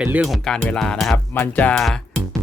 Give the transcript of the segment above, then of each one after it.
เป็นเรื่องของการเวลานะครับ มันจะ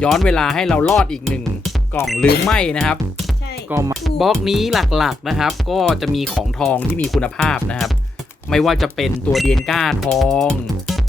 ย้อนเวลาให้เรารอดอีกหนึ่งกล่องหรือไม่นะครับ ใช่ก็มาบล็อกนี้หลักๆนะครับ ก็จะมีของทองที่มีคุณภาพนะครับ ไม่ว่าจะเป็นตัวเดียนก้าทอง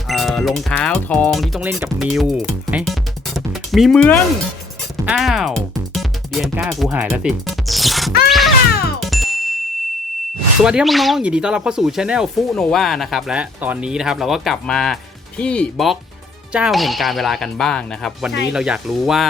เอ่อรองเท้าทองที่ต้องเล่นกับมิวเอ๊ะมีเมือง อ้าว เดียนก้ากูหายแล้วสิอ้าวสวัสดีครับน้องๆยินดีต้อนรับเข้าสู่ช anel ฟูโนวานะครับ และตอนนี้นะครับเราก็กลับมาที่บล็อก เจ้าแห่งการเวลากันบ้างนะครับ วันนี้เราอยากรู้ว่า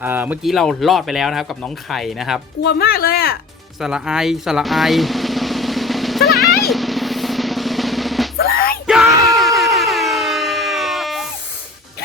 เอ่อเมื่อกี้เรารอดไปแล้วนะครับกับน้องไข่นะครับกลัวมากเลยอะสละไอสละไอสไลด์สไลด์ยา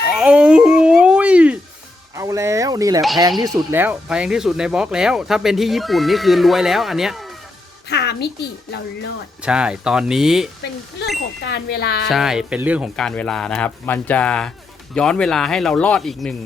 โอ้ยเอาแล้วนี่แหละแพงที่สุดแล้วแพงที่สุดในบล็อกแล้ว ถ้าเป็นที่ญี่ปุ่นนี่คือรวยแล้วอันเนี้ย ผ่ามิติเรารอด ใช่ตอนนี้เป็นเรื่องของการเวลาใช่เป็นเรื่องของการเวลานะครับ มันจะย้อนเวลาให้เรารอดอีกหนึ่ง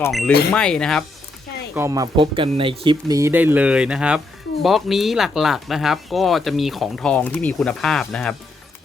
กล่องหรือไม่นะครับ ใช่ ก็มาพบกันในคลิปนี้ได้เลยนะครับถูก บล็อกนี้หลักๆนะครับ ก็จะมีของทองที่มีคุณภาพนะครับ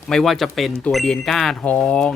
ไม่ว่าจะเป็นตัวเดียนก้าทอง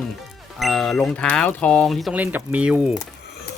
เอ่อรองเท้าทองที่ต้องเล่นกับมิว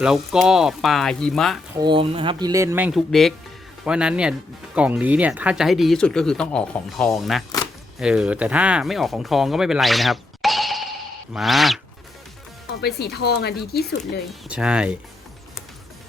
แล้วก็ป่าหิมะทองนะครับที่เล่นแม่งทุกเด็กเพ ราะฉะนั้นเนี่ยกล่องนี้เนี่ยถ้าจะให้ดีที่สุดก็คือต้องออกของทองนะ เออแต่ถ้าไม่ออกของทองก็ไม่เป็นไรนะครับ มาออกเป็นสีทองอะดีที่สุดเลย ใช่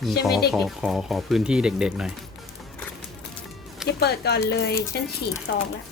นี่ใช่ขไหมอเด็กขอๆ ขอขอพื้นที่เด็กๆหน่อยจะเปิดก่อนเลยฉันฉีกซองแล้ว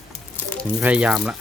ผมพยายามละ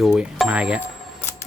ดูมาอีกแล้ว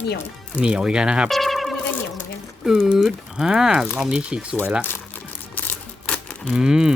เหนียวเหนียวอีกแล้วนะครับ นี่ก็เหนียวเหมือนกันอืดฮ่ารอบนี้ฉีกสวยละ อืม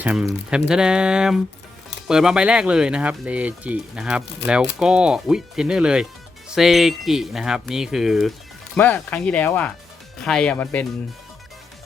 แชมแชมแชมเปิดมาใบแรกเลยนะครับเลจินะครับ แล้วก็อุ๊ยเทรนเนอร์เลยเซกินะครับ นี่คือเมื่อครั้งที่แล้วอะใครอะมันเป็น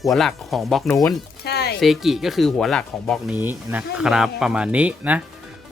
หัวหลักของบล็อกนู้นใช่เซกิก็คือหัวหลักของบล็อกนี้นะครับใช่แล้วประมาณนี้นะ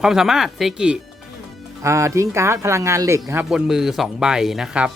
ความสามารถเซกิอืมอ่าทิ้งการ์ดพลังงานเหล็กนะครับ บนมือ 2 ใบนะครับ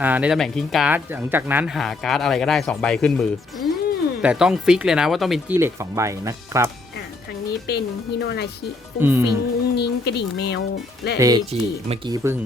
อ่าในตำแหน่งทิ้งการ์ดหลังจากนั้นหาการ์ดอะไรก็ได้ 2 ใบขึ้นมืออืมแต่ต้องฟิกเลยนะว่าต้องเป็นจี้เหล็ก 2 ใบนะครับอะ ทางนี้เป็นฮิโนราชิปุ้อืงมฟิงงุ้งงิ้งกระดิ่งแมว และเทเลจิเมื่อกี้เพิ่ง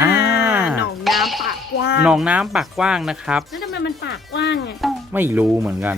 อ่าอ่า หนองน้ำปากกว้าง หนองน้ำปากกว้างนะครับ แล้วทำไมมันปากกว้างไงไม่รู้เหมือนกัน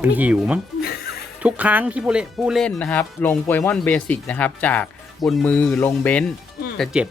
เป็นหิวมั้ง ทุกครั้งที่ผู้เล่นผู้เล่นนะครับ ลงโปเกมอนเบสิกนะครับ จากบนมือลงเบนซ์อืมจะเจ็บ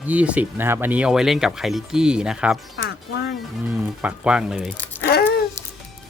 20 นะครับ อันนี้เอาไว้เล่นกับไคลิกี้นะครับ ปากกว้าง อืม ปากกว้างเลย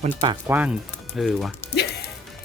มันปากกว้าง เออวะ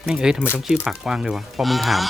แม่งเอ้ยทำไมต้องชื่อปากกว้างเลยวะพอมึงถาม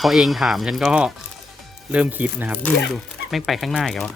พอเองถามฉันก็เริ่มคิดนะครับนี่ดูแม่งไปข้างหน้าอีกันวะ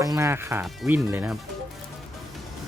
ข้างหน้าขาดวิ่นเลยนะครับ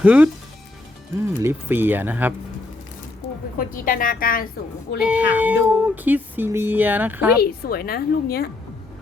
ฮึดอืมลิฟเฟียนะครับกูเป็นคนจินตนาการสูงกูเลยถามดูคิดซีเรียนะครัเฮ้บยสวยนะรูปเนี้ย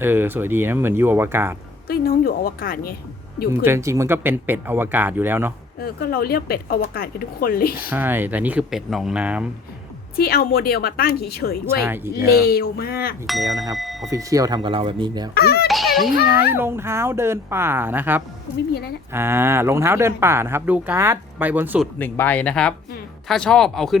เออ สวยดีนะเหมือนอยู่อวกาศก็น้องอยู่อวกาศไงอยู่อืมพื้แต่นจริงๆมันก็เป็นเป็ดอวกาศอยู่แล้วเนาะเออก็เราเรียกเป็ดอวกาศกันทุกคนเลย ใช่ แต่นี่คือเป็ดหนองน้ำ ที่เอาโมเดลมาตั้งเฉยๆด้วย ใช่อีกแล้ว เลวมาก อีกแล้วนะครับออฟฟิเชียลทำกับเราแบบนี้อีกแล้วอุ๊ยนี่ไงรองเท้าเดินป่านะครับ กูไม่มีอะไรแล้วอ่ารองเท้าเดินป่านะครับ ดูการ์ดใบบนสุดหนึ่งใบนะครับ อืมถ้าชอบเอาขึ้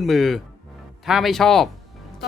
นมือ ถ้าไม่ชอบ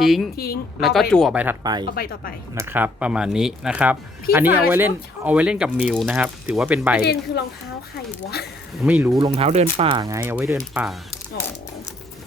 ทิ้ง ทิ้งแล้วก็เอาไปจั่วใบถัดไปเอาไปต่อไป นะครับ ประมาณนี้นะครับ พี่อันนี้ฟ้าเอาไว้เล่นชอบชอบ เอาไว้เล่นกับมิวนะครับ ถือว่าเป็นปใบระเด็นคือรองเท้าใครวะไม่รู้รองเท้าเดินป่าไง เอาไว้เดินป่า อ๋อ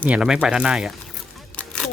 เนี่ยแล้วแม่งไปด้านหน้าอีกอะ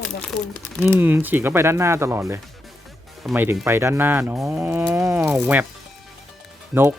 โหดนะคุณ อืม ฉีกก็ไปด้านหน้าตลอดเลยทำไมถึงไปด้านหน้าเนาะแวบนก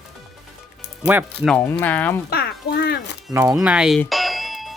แวบหนองน้ำปากกว้าง หนองใน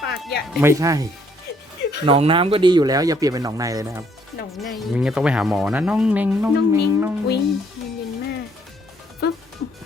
ปากใหญ่ไม่ใช่ หนองน้ำก็ดีอยู่แล้ว อย่าเปลี่ยนเป็นหนองในเลยนะครับหนองในไมันงั้นต้องไปหาหมอนะน้องเน่งน้องน้องเน่นิ้งงน้องวิ่งเน่งเย็นๆมากปึ๊บ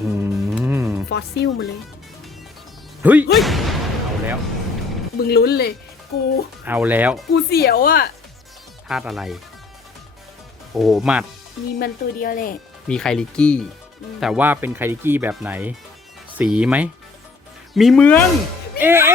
อืมฟอสซิลมาเลย เฮ้ยเอาแล้ว มึงลุ้นเลย กู เอาแล้ว กูเสียวอะ ธาตุอะไร โอ้โหหมัด มีมันตัวเดียวแหละมีไคลิกี้ อืมแต่ว่าเป็นไคลิกี้แบบไหน สีไหม มีเมือง เอเอ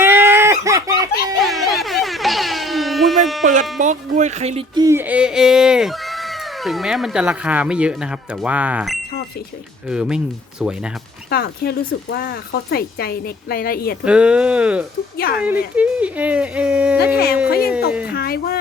อุ้ยมันเปิดบล็อกด้วยไคลิกี้เอเอ ถึงแม้มันจะราคาไม่เยอะนะครับ แต่ว่าชอบเฉยเออแม่งสวยนะครับ ๆเปล่าแค่รู้สึกว่าเขาใส่ใจในรายละเอียดทุกเออทุกอย่างไคเลลิยอะกี้เอเอแล้วแถมเขายังตกท้ายว่า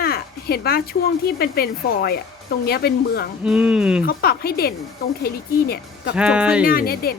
เห็นว่าช่วงที่เป็นเป็นฟอยล์อะตรงเนี้ยเป็นเมือง อืม เขาปรับให้เด่นตรงเคลิกี้เนี่ย กับใช่ ตรงข้างหน้าเนี้ยเด่น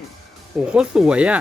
โอ้โหโคตรสวยอะ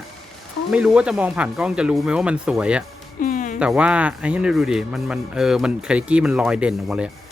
ไม่รู้ว่าจะมองผ่านกล้องจะรู้ไหมว่ามันสวยอะอืมแต่ว่าไอ้นี่ดูดิมันมันเออมันคาริกี้มันลอยเด่นออกมาเลยอะเหมือน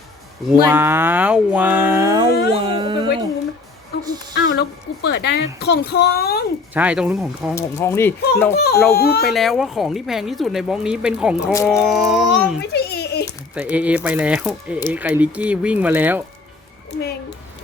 ว้าวว้าวว้าเอาไปไว้ตรงวนู้นเอาอ้าวแล้วกูเปิดได้ของทอง ใช่ต้องเรื่องของทองของทองนี่เราเราพูดไปแล้วว่าของที่แพงที่สุดในบล็อกนี้เป็นของทอง ไม่ใช่เอเอแต่เอเอไปแล้วเอเอไคลิกี้วิ่งมาแล้ว แมง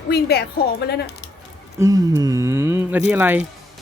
วิ่งแบกของไปแล้วน่ะอืมแล้วนี่อะไร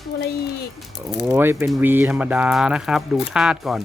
ตัวอะไรอีกโอ้ยเป็นวีธรรมดานะครับ ดูธาตุก่อน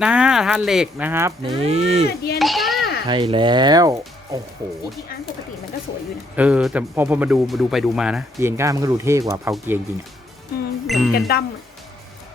หน้าธาตุเหล็กนะครับ นี่ อ่าเดียนก้าใช่แล้ว โอ้โห ที่อาร์ตปกติมันก็สวยอยู่นะเออ แต่พอพอมาดูมาดูไปดูมานะเดียนก้ามันก็ดูเท่กว่าเผาเกียงจริงอะ อืมเหมือนกันดั้มอะ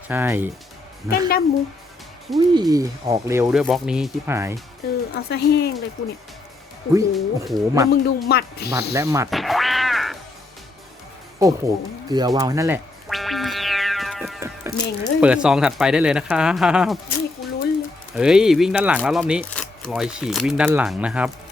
ใช่กันดั้มมูอุ้ยออกเร็วด้วยบล็อกนี้ชิบหาย เออเอาซะแห้งเลยกูเนี่ยอุ้ยโอ้โหหมัแล้ดวมึงดูหมัดหมัดและหมัด โอ้โห เกลือวางไว้นั่นแหละเมงอ้ยเปิดซองถัดไปได้เลยนะครับนี่กูลุ้นเลยเอ้ยวิ่งด้านหลังแล้วรอบนี้รอยฉีกวิ่งด้านหลังนะครับแล้วยังไง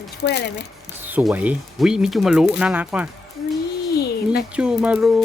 มันช่วยอะไรไหมสวยอุ้ยมิจูมารุน่ารักว่ะนี่มิจูมารุ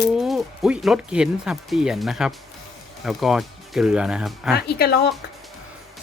อุ้ยรถเข็นสับเปลี่ยนนะครับ แล้วก็เกลือนะครับอะอะอีกระลอก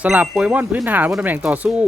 สลับโปเกมอนพื้นฐานบนตำแหน่งต่อสู้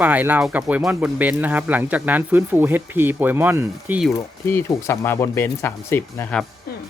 ฝ่ายเรากับโปเกมอนบนเบนซ์นะครับ หลังจากนั้นฟื้นฟู HP โปเกมอนที่อยู่ที่ถูกสับมาบนเบนซ์30นะครับอืม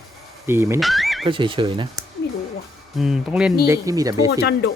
ดีไหมเนี่ยก็เฉยๆนะไม่รู้ว่ะอืมต้องเล่นเด็กที่มีแต่เบโคสิจกอนโด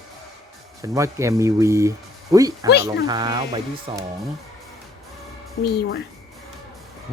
ฉันว่าเกมมีวีอุ้ยอุ๊อ่ายรองเท้ารองเท้าใบที่สอง มีว่ะ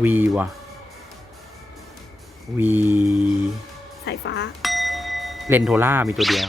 วีว่ะวีสายฟ้าเลนโทล่ามีตัวเดียว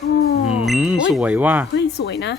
โอ้อืมโอ้ยสวยว่ะเฮ้ยสวยนะ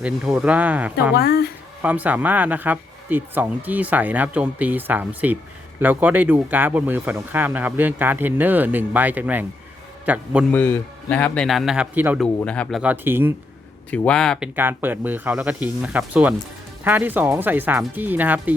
เลนโทล่าคแต่วาม ว่า ความสามารถนะครับ ติด 2 จี้ใส่นะครับ โจมตี 30 แล้วก็ได้ดูการ์ดบนมือฝ่ายตรงข้ามนะครับ เรื่องการ์ดเทรนเนอร์1ใบจากตำแหน่งจากบนมือนะครับ ในนั้นนะครับที่เราดูนะครับ แล้วก็ทิ้ง ถือว่าเป็นการเปิดมือเขาแล้วก็ทิ้งนะครับ ส่วน ท่าที่ 2 ใส่3จี้นะครับตี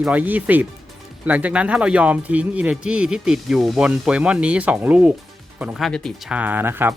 120 หลังจากนั้นถ้าเรายอมทิ้ง Energy ที่ติดอยู่บนโปเกมอนนี้ 2 ลูกฝ่ายตรงข้ามจะติดชานะครับ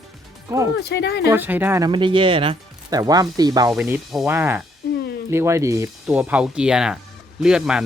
ก็ก็ใช้ได้ก็นะใช้ได้นะไม่ได้แย่นะ แต่ว่ามันตีเบาไปนิด เพราะว่าอืมเรียกว่าดีตัวเพาเกียร์น่ะ เลือดมัน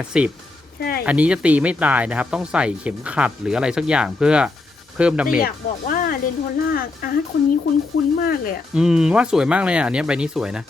280ใช่อันนี้จะตีไม่ตายนะครับ ต้องใส่เข็มขัดหรืออะไรสักอย่างเพื่อเพิ่มดาแต่เมอจยากบอกว่าเรนโทล่าอาร์ตคนนี้คุ้นๆมากเลยอะอืมว่าสวยมากเลยอะอันเนี้ยใบนี้สวยนะ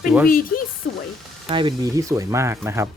เป็นถือว่าวีที่สวยใช่เป็นวีที่สวยมากนะครับ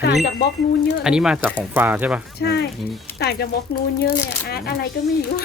อันต่างนี้จากบล็อกนู้นเยอะอันนี้มาจากของฟาใช่ปะใช่อืมต่างจากบล็อกนู้นเยอะเลยอะอาร์ตอะไรก็ไม่รู้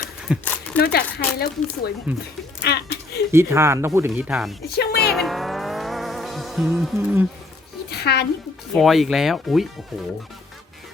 นอกจากใครแล้วกูสวยอะฮิทานต้องพูดถึงฮิทานเชื่อแม่มันที่ทานนี่กูเกลีฟอยดอีกแล้ว อุ้ยโอ้โห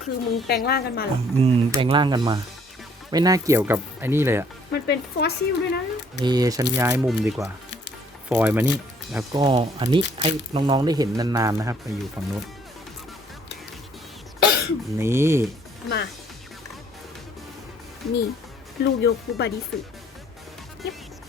คือมึงแปลงร่างกันมาเหรออืมแปลงร่างกันมา ไม่น่าเกี่ยวกับไอ้นี่เลยอะมันเป็นฟอสซิลด้วยนะ เอะฉันย้ายมุมดีกว่า ฟอยล์มานี่ แล้วก็อันนี้ให้น้องๆได้เห็นนานๆนะครับ ไปอยู่ฝั่งนู้นนี่มา นี่ ลูกโยคุบาดิสึ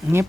เงียบ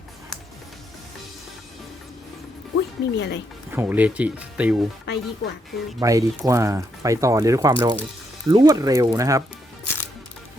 อุ้ยไม่มีอะไรโหเลจิสติลไปดีกว่าคือไปดีกว่า ไปต่อเลยด้วยความเร็วรวดเร็วนะครับ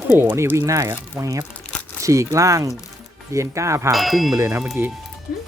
โหนี่วิ่งได้อะแวบฉีกล่างเดียนก้าผ่าครึ่งมาเลยนะครับเมื่อกี้ฮะ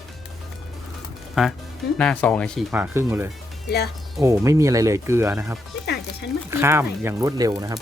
หน้าซองไงฉีกผ่าครึ่งมาเลย เหรอ โอ้ไม่มีอะไรเลยเกลือนะครับ ไม่ต่างจากฉันเมื่อกี้ข้ามเท่ไหร่อย่างรวดเร็วนะครับ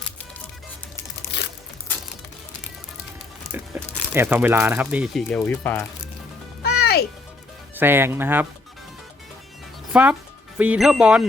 แอบทำเวลานะครับ นี่ฉีกเร็วพี่ฟ้าไปแซงนะครับฟับฟีเทอร์บอล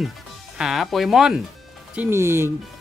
หาโปเกมอน ที่มี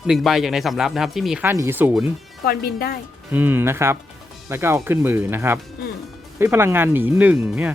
หนึ่งใบจากในสำรับนะครับ ที่มีค่าหนีศูนย์ก่อนบินได้ อืมนะครับ แล้วก็เอาขึ้นมือนะครับอืมเฮ้ยพลังงานหนีหนึ่งเนี่ย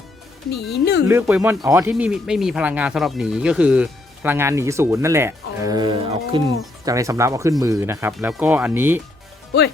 หนีหนึ่ง เลือกโปเกมอนอ๋อที่มีไม่มีพลังงานสำหรับหนีก็คือพลังงานหนีศูนย์นั่นแหละอ๋อ เออเอาขึ้นจากในสำรับเอาขึ้นมือนะครับ แล้วก็อันนี้อุ้ย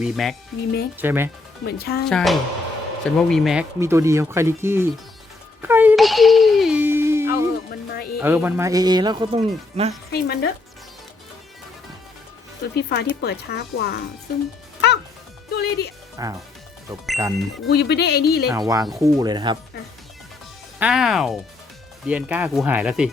วีแม็กมีเมคใช่ไหมเหมือนใช่ใช่ ฉันว่า VMAX มีตัวเดียวคาริกี้คาริกี้เอาเถอะมันมาเองเออมันมาเอเอแล้วก็ต้องนะ ให้มันเด้อส่วนพี่ฟ้าที่เปิดช้ากว่า ซึ่ง อ้าว ดูเลยดิ อ้าว ตบกันกูยังไม่ได้ไอ้นี่เลยอ้าววางคู่เลยนะครับ อะ อ้าวเดียนก้ากูหายแล้วสิ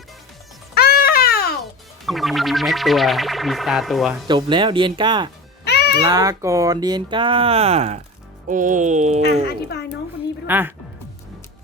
อ้าวมี VMAX ตัวมีสตาร์ตัว จบแล้วเดียนก้า ลาก่อนเดียนก้า โอ้ อะอธิบายน้องคนนี้ไปด้วยอะ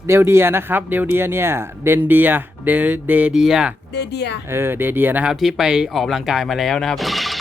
เดลเดียนะครับ เดลเดียเนี่ย เดนเดีย เดเดเดีย เดเดีย เออ เดเดียนะครับที่ไปออกกำลังกายมาแล้วนะครับใช่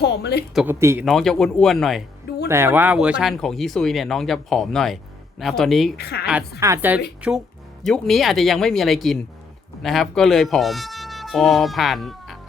ผผอมมาเลย ปกติน้องจะอ้วนๆหน่อย ดูแต่ว่ามันเวอร์ชั่นของฮิซุยเนี่ยน้องจะผอมหน่อยนะครับตอนนี้ขาอาจอาจจะชุกยุคนี้อาจจะยังไม่มีอะไรกินนะครับ ก็เลยผอมพอผ่าน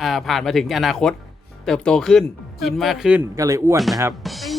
อ่าผ่านมาถึงอนาคต เติบโตขึ้นกินมากขึ้นก็เลยอ้วนนะครับเป็น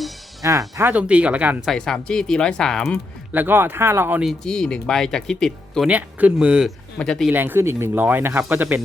อ่าถ้าโจมตีก่อนละกันใส่3จี้ตีร้อยสามแล้วก็ถ้าเราเอานีจี้หนึ่งใบจากที่ติดตัวเนี้ยขึ้นมือมันจะตีแรงขึ้นอีก 100นะครับก็จะเป็น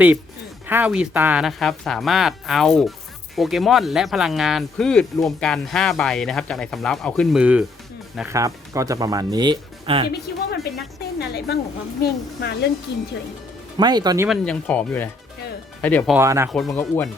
230ถ้า V Star นะครับ สามารถเอา โปเกมอนและพลังงานพืชรวมกัน 5 ใบนะครับ จากในสำรับเอาขึ้นมือนะครับ ก็จะประมาณนี้อะยังไม่คิดว่ามันเป็นนักเต้นอะไรบ้างหรอกว่าเม่งมาเรื่องกินเฉย ไม่ตอนนี้มันยังผอมอยู่เลยเออแล้วเดี๋ยวพออนาคตมันก็อ้วน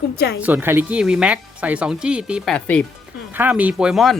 ภูมิใจ ส่วนคาริกี้ V Max ใส่ 2 จี้ตี อืม 80 ถ้ามีโปเกมอน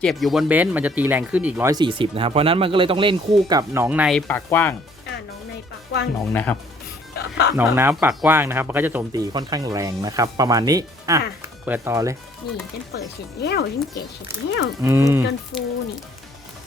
เจ็บอยู่บนเบนซ์มันจะตีแรงขึ้นอีก 140 นะครับ เพราะฉะนั้นมันก็เลยต้องเล่นคู่กับหนองในปากกว้าง อ่าน้องในปากกว้างหนองน้ำ หนองน้ำปากกว้างนะครับมันก็จะโจมตีค่อนข้างแรงนะครับ ประมาณนี้อะค่ะ เปิดต่อเลย นี่ฉันเปิดเสร็จแล้วฉันแกะเสร็จแล้วอืม จนฟูนี่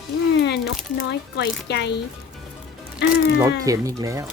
อ่านกน้อยก่อยใจอ่ารถเข็นอีกแล้ว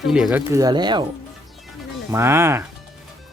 ที่เหลือก็เกลือแล้ว นั่นแหละมา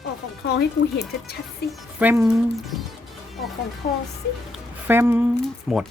ออกของทองให้กูเห็นชัดๆสิ เฟมออกของทองสิเฟมหมด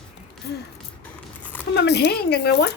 ทำไมมันแห้งจังเลยวะ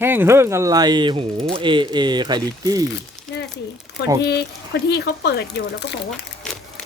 แห้งเฮิ่งอะไรหูเอเอไคดิจี้ นั่นนะสิคนออกที่คนที่เขาเปิดอยู่แล้วก็บอกว่า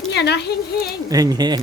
เนี่ยนะแห้งๆแห้งแห้ง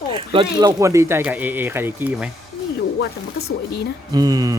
โอ้เราให้เราควรดีใจกับเอเอไคดิจี้ไหมไม่รู้อะแต่มันก็สวยดีนะอืม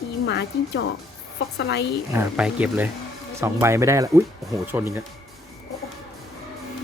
อีหมาจิ้งจอกฟ็อกสไลด์อ่าไปเก็บเลย สองใบไม่ได้ละอุ้ยโอ้โหชนอีกแล้ว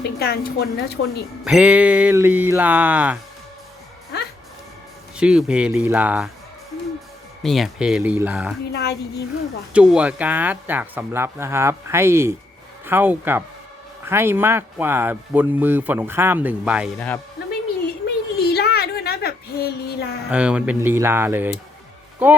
เป็นการชนนะชนอีก เพลีลา ฮะ ชื่อเพลีลา นี่ไงเพลีลา มีลายดีๆด้วยว่ะจั่วการ์ดจากสำรับนะครับ ให้เท่ากับให้มากกว่าบนมือฝั่งตรงข้ามหนึ่งใบนะครับ แล้วไม่มีไม่ลีลาด้วยนะแบบเพลีลาเออมันเป็นลีลาเลย ก็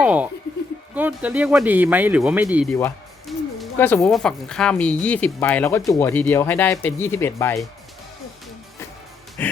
ก็จะเรียกว่าดีไหมหรือว่าไม่ดีดีวะ ไม่รู้ก็ว่าสมมุติว่าฝั่งตรงข้ามมี 20 ใบแล้วก็จั่วทีเดียวให้ได้เป็น 21 ใบ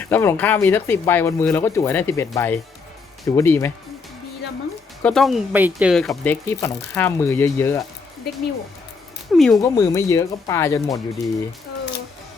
แล้วฝั่งตรงข้ามมีสักสิบใบบนมือเราก็จั่วให้ได้ 11 ใบถือว่าดีไหมดีละมั้ง ก็ต้องไปเจอกับเด็กที่ฝั่งตรงข้ามมือเยอะๆอะเด็กนิวมิวก็มือไม่เยอะก็ปาจนหมดอยู่ดี เออ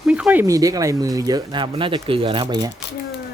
ไม่ค่อยมีเด็กอะไรมือเยอะนะครับมันน่าจะเกลือนะครับใบเนี้ย เออ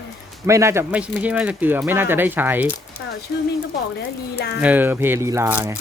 ไม่น่าจะไม่ไม่ใช่ไม่น่าจะเกลือ ไม่น่าจะได้ใช้ เปล่าชื่อมิ่งก็บอกแล้วลีลาเออเพลีลาไงม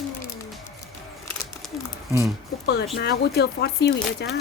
อืม กูเปิดมากูเจอฟอสซิลอีกแล้วจ้า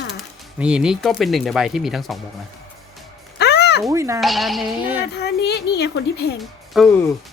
นี่นี่ก็เป็นหนึ่งในใบที่มีทั้งสองบอกนะโอ้ยนานาเน่นาทานี้นี่ไงคนที่แพงเออลืมไปได้ไง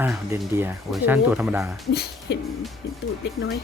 อ้าวอ้าวเดนเดียเวอร์ชันโอ้โหตัวธรรมดานี่เห็นเห็นตูดเล็กน้อย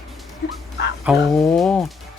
โอ้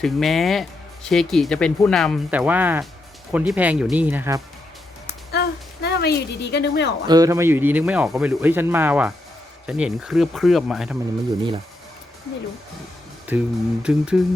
ถึงแม้เชกิจะเป็นผู้นำแต่ว่าคนที่แพงอยู่นี่นะครับ เออแล้วทำไมอยู่ดีๆก็นึกไม่ออกอะเออทำไมอยู่ดีนึกไม่ออกก็ไม่รู้เฮ้ยฉันมาว่ะ ฉันเห็นเคลือบเคลือบๆมาเอ้ยทำไมมันอยู่นี่ล่ะไม่รู้ ถึงถึงถึง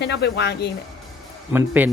ฉันเอาไปวางเองเนี่ยมันเป็น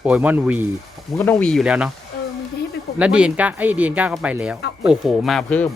โปเกมอนวีมันก็ต้องวีอยู่แล้วเนาะเออมึงจะให้ไปปกแล้วเดียนก้าไอ้เดียนก้าก็ไปแล้ว เอาโอ้โหมาเพิ่ม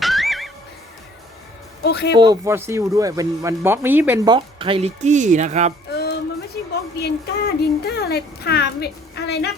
โอเคโอ้ฟอสซิลด้วยเป็นมันบล็อกนี้เป็นบล็อกไคลิกี้นะครับ เออ มันไม่ใช่บล็อกเดียนก้าเดียนก้าอะไรผ่าเวอะไรนะ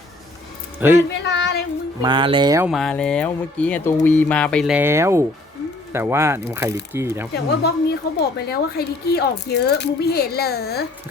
เฮ้ยผ่านเวลาอะไรมึงมาแล้วมาแล้วเมื่อกี้เนี่ยตัววีมาไปแล้วอืมแต่ว่านี่มันไคลิกี้นะครับแต่ว่าบล็อกนี้เขาบอกไปแล้วว่าไคลิกี้ออกเยอะมึงไม่เห็นเหรอ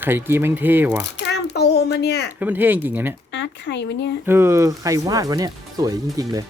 ไคลิกี้แม่งเท่ว่ะกล้ามโตมาเนี่ยเฮ้ยมันเท่จริงๆอะเนี่ยอาร์ตไข่มาเนี่ยเออใครวาดวะเนี่ยสวยจริง ๆ เลย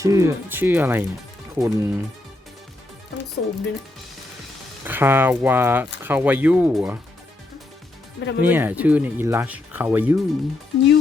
ชื่อชื่ออะไรเนี่ยคุณต้องซูมด้วยนะ คาวาคาวายุเหรอไม่ทำไมเนี่ย ชื่อเนี่ยอิลัชคาวายุยู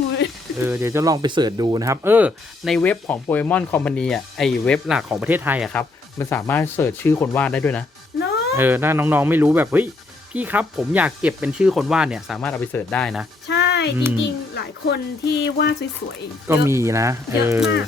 เออเดี๋ยวจะลองไปเสิร์ชดูนะครับ เออ ในเว็บของโปเกมอนคอมพานีอะไอเว็บหลักของประเทศไทยอะครับ มันสามารถเสิร์ชชื่อคนวาดได้ด้วยนะ เนาะเออถ้าน้องๆไม่รู้แบบเฮ้ยพี่ครับผมอยากเก็บเป็นชื่อคนวาดเนี่ยสามารถเอาไปเสิร์ชได้นะ ใช่ อืจม ริงๆ หลายคนที่วาดสวยๆก็เยอะมีนะ เยเออะอ มาก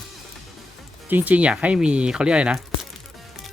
จริง ๆ อยากให้มีเขาเรียกอะไรนะ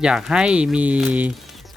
อยากให้มี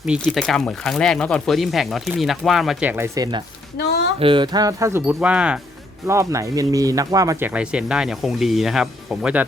มีกิจกรรมเหมือนครั้งแรกเนาะตอน First Impact เนาะที่มีนักวาดมาแจกลายเซ็นอะเนาะเออถ้าถ้าสมมติว่ารอบไหนมันมีนักวาดมาแจกลายเซ็นได้เนี่ยคงดีนะครับ ผมก็จะ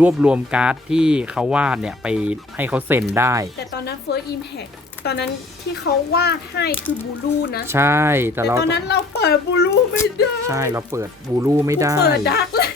รวบรวมการ์ดที่เขาวาดเนี่ยไปให้เขาเซ็นได้ แต่ตอนนั้น First Impact ตอนนั้นที่เขาวาดให้คือบูลูนะ ใช่แต่แต่เราตอนนั้นเราเปิดบูลูไม่ได้ใช่เราเปิดบูรูไม่ได้ กูเปิดดักเลย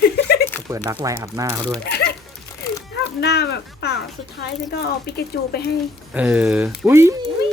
เราเปิดดักไลน์อัดหน้าเขาด้วยทับ หน้าแบบเปล่าสุดท้ายฉันก็เอาปิกาจูไปให้เออ อุ้ยอุ้ย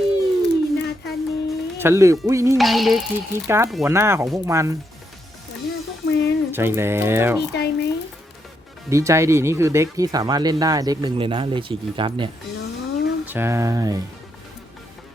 นาธานเน่ฉันลืมอุ้ยนี่ไงเลกีกีการ์ดหัวหน้าของพวกมัน หัวแมนใช่แล้ว ดีใจไหมดีใจดินี่คือเด็กที่สามารถเล่นได้เด็กหนึ่งเลยนะเลชิกิกัสเนี่ยเนาะใช่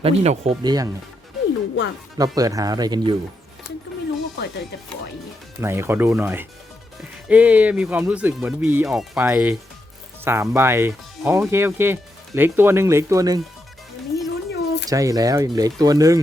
แล้วนี่เราครบหรือยังเนี่ยไม่รู้อะเราเปิดหาอะไรกันอยู่ ฉันก็ไม่รู้ว่าปล่อยเตยจะปล่อยเนี่ยไหนขอดูหน่อย เอ๊ะมีความรู้สึกเหมือนวีออกไป สามใบอ๋อโอเคโอเค เหลืออีกตัวหนึ่งเหลืออีกตัวหนึ่งยังมีลุ้นอยู่ใช่แล้วยังเหลืออีกตัวหนึ่ง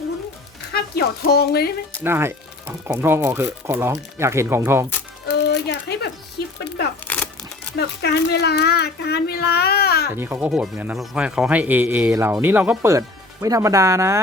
ลุ้นคาบเกี่ยวทองเลยได้ไหมได้เอาของทองออกเถอะขอร้องอยากเห็นของทอง เอออยากให้แบบคลิปเป็นแบบ แบบการเวลาการเวลา แต่นี่เขาก็โหดเหมือนกันนะแล้วเขาให้เขาให้ AA เรานี่เราก็เปิดไม่ธรรมดานะ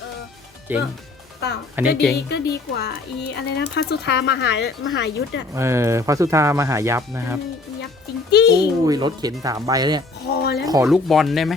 เออ เจ๋ง เปล่าอันนี้ก็เจ๋ดีง ก็ดีกว่าอีอะไรนะพัสุธามหามหายุทธอะเออพระสุธามหายับนะครับอืมยับจริงจริงโอ้ยรถเข็นสามใบแล้วเนี่ย พอแล้วขอลูกบอลได้ไหม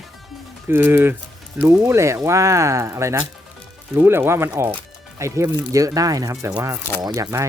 คือรู้แหละว่าอะไรนะ รู้แหละว่ามันออกไอเทมเยอะได้นะครับ แต่ว่าขออยากได้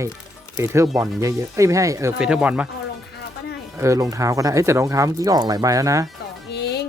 เฟเธอร์บอลเยอะๆ เอ้ยไม่ใช่เออเฟเธอร์บอลปะเอารองเท้าก็ได้เออรองเท้าก็ได้ เอ้ยแต่รองเท้าเมื่อกี้ก็ออกหลายใบแล้วนะ สองเอง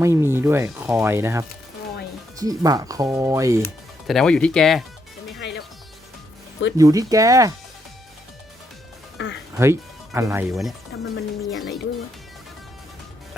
ไม่มีด้วยคอยนะครับ หน่อย ชิบะคอยแส ดงว่าอยู่ที่แก จะไม่ให้แล้วอยู่ที่แก อะเฮ้ย อะไรวะเนี่ย ทำไมมันมีอะไรด้วยวะ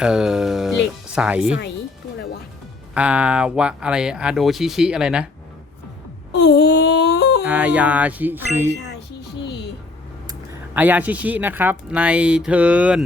เออเหล็ก ใส ใสตัวอะไรวะ อาวะอะไร อาโดชิชิอะไรนะ โอ้อายาชิใช่ชิ ใช่ชิชิอายาชิชินะครับ ในเทิร์น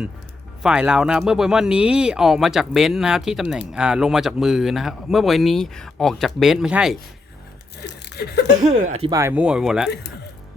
ฝ่ายเรานะครับเมื่อโปเกมอนนี้ออกมาจากเบนซ์นะครับที่ตำแหน่งอ่าลงมาจากมือนะครับเมื่อโปเกมอนนี้ออกจากเบนซ์ไม่ใช่ อธิบายมั่วไปหมดแล้ว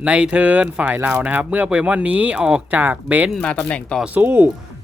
ในเทิร์นฝ่ายเรานะครับ เมื่อโปเกมอนนี้ออกจากเบนซ์มาตำแหน่งต่อสู้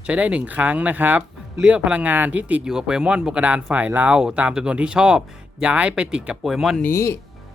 ใช้ได้หนึ่งครั้งนะครับ เลือกพลังงานที่ติดอยู่กับโปเกมอนบนกระดานฝ่ายเราตามจำนวนที่ชอบ ย้ายไปติดกับโปเกมอนนี้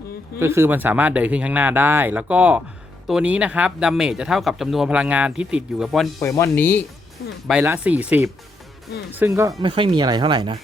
อือหือก็คือมันสามารถเดินขึ้นข้างหน้าได้ แล้วก็ตัวนี้นะครับดาเมจจะเท่ากับจำนวนพลังงานที่ติดอยู่กับโปเกมอนนี้มใบละอืม40 ซึ่งก็ไม่ค่อยมีอะไรเท่าไหร่นะ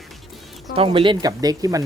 ต้องไปเล่นกับเด็กที่มัน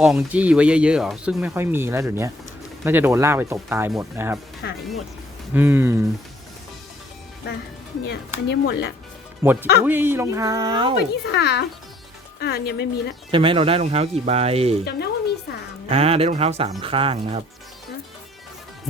กองจี้ไว้เยอะๆหรอซึ่งไม่ค่อยมีแล้วเดี๋ยวนี้น่าจะโดนลากไปตบตายหมดนะครับ หายหมด อืมมาเนี่ยอันเนี้ยหมดละหมดอ้าวอุ้ยรองเท้าไปที่สามอ่าเนี่ยไม่มีละใช่ไหมเราได้รองเท้ากี่ใบจำได้ว่ามีสามนะอ่าได้รองเท้าสามข้างนะครับ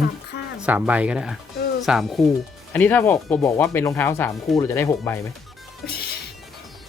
สามข้างสามใบก็ได้อะเออสามคู่ อันนี้ถ้าบอกบอกว่าเป็นรองเท้าสามคู่เราจะได้หกใบไหม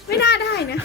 ไม่น่าได้นะ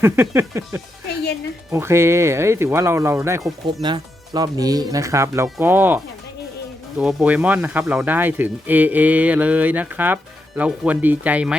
ใจเย็ นนะโอเค เอ้ยถือว่าเราเราได้ครบๆนะ รอบนี้นะครับ แล้วก็อยากได้เอเอด้วยตัวโปเกมอนนะครับเราได้ถึง AA เลยนะครับ เราควรดีใจไหม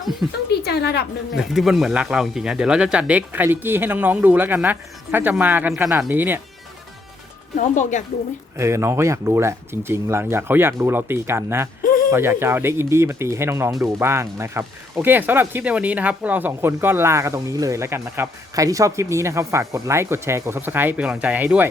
ต้องต้องดีใจระดับหนึ่งเลย ที่มันเหมือนรักเราจริงๆนะ เดี๋ยวเราจะจัดเด็กไคลิกี้ให้น้องๆดูแล้วกันนะ ถ้าจะมากันขนาดนี้เนี่ย น้องบอกอยากดูไหมเออ น้องเขาอยากดูแหละ จริง ๆ หลังอยากเขาอยากดูเราตีกันนะ เราอยากจะเอาเด็กอินดี้มาตีให้น้องๆดูบ้างนะครับโอเคสำหรับคลิปในวันนี้นะครับพวกเราสองคนก็ลากันตรงนี้เลยแล้วกันนะครับใครที่ชอบคลิปนี้นะครับฝากกดไลค์กดแชร์กด subscribe เป็นกำลังใจให้ด้วย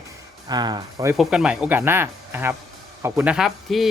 อ่าไว้พบกันใหม่โอกาสหน้านะครับ ขอบคุณนะครับที่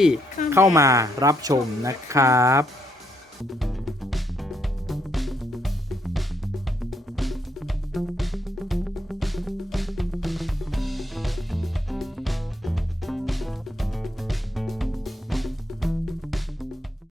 เข้ามารับชมนะครับ